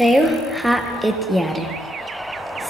Greve har et hjerte.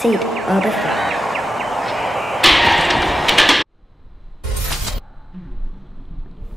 Set oppefra.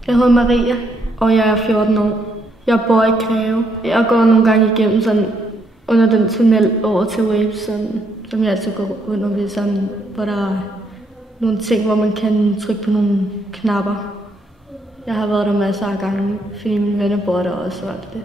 Jeg hedder Maria, og jeg er 14 år. Jeg bor i Greve. Jeg går nogle gange igennem sådan under den tunnel over til Waves, sådan, som jeg altid går under ved, sådan, hvor der er nogle ting, hvor man kan trykke på nogle knapper. Jeg har været der masser af gange, fordi mine venner bor der også og alt det.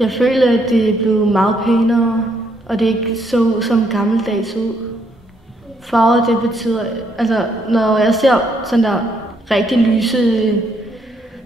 Jeg føler, at det er blevet meget pænere, og det ikke så ud som gammeldags ud. Farver, det betyder, altså når jeg ser sådan der rigtig lyse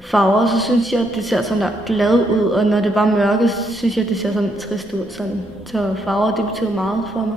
farver, så synes jeg, at det ser sådan der glad ud, og når det er bare mørke, så synes jeg, at det ser sådan trist ud. Sådan. Så farver, det betyder meget for mig.